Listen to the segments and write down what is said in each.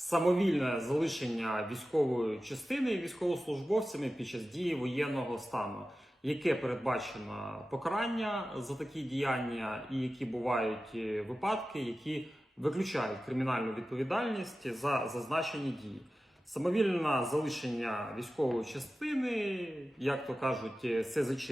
самовільне залишення військової частини військовослужбовцями під час дії воєнного стану, яке передбачено покарання за такі діяння, і які бувають е, випадки, які виключають кримінальну відповідальність за зазначені дії. Самовільне залишення військової частини, як то кажуть, е, СЗЧ,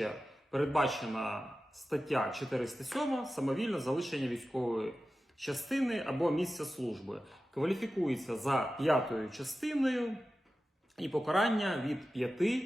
передбачена стаття 407 самовільне залишення військової частини або місця служби. Кваліфікується за п'ятою частиною і покарання від 5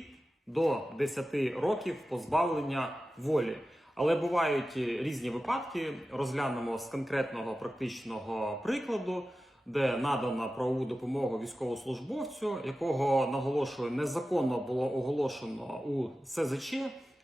до 10 років позбавлення волі. Але бувають е, різні випадки. Розглянемо з конкретного практичного прикладу, де надана правову допомогу військовослужбовцю, якого наголошую, незаконно було оголошено у СЗЧ,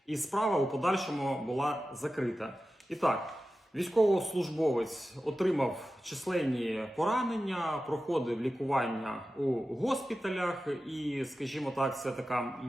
і справа у подальшому була закрита. І так, військовослужбовець отримав численні поранення, проходив лікування у госпіталях, і, скажімо так, це така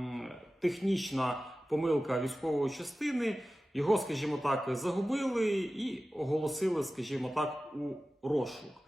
технічна помилка військової частини. Його, скажімо так, загубили і оголосили, скажімо так, у розшук.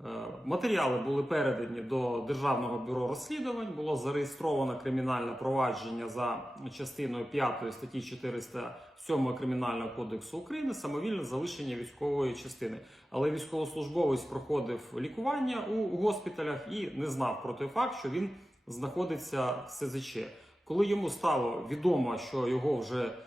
Е, Матеріали були передані до Державного бюро розслідувань. Було зареєстровано кримінальне провадження за частиною 5 статті 407 Кримінального кодексу України самовільне залишення військової частини. Але військовослужбовець проходив лікування у госпіталях і не знав про той факт, що він знаходиться в СЗЧ. Коли йому стало відомо, що його вже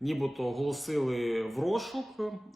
нібито оголосили в розшук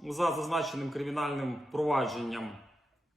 за зазначеним кримінальним провадженням.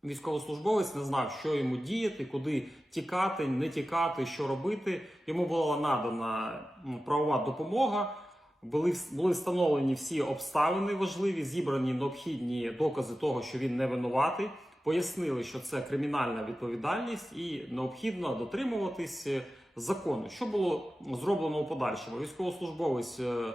Військовослужбовець не знав, що йому діяти, куди тікати, не тікати, що робити. Йому була надана правова допомога. Були, були встановлені всі обставини важливі, зібрані необхідні докази того, що він не винуватий. Пояснили, що це кримінальна відповідальність і необхідно дотримуватись е, закону. Що було зроблено у подальшому? Військовослужбовець е,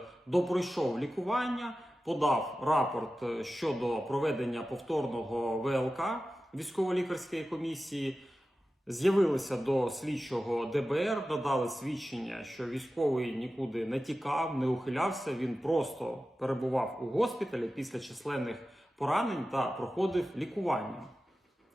допройшов лікування, подав рапорт е, щодо проведення повторного ВЛК військово-лікарської комісії. З'явилися до слідчого ДБР, надали свідчення, що військовий нікуди не тікав, не ухилявся. Він просто перебував у госпіталі після численних поранень та проходив лікування.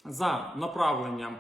За направленням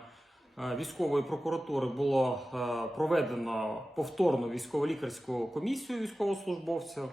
е, військової прокуратури було е, проведено повторну військово-лікарську комісію військовослужбовців.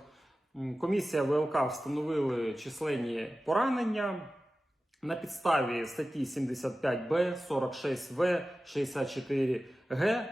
Комісія ВЛК встановили численні поранення. На підставі статті 75Б, 46В, 64Г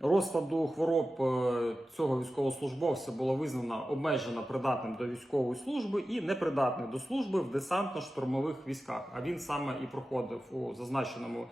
розкладу хвороб е, цього військовослужбовця було визнано обмежено придатним до військової служби і непридатним до служби в десантно-штурмових військах. А він саме і проходив у зазначеному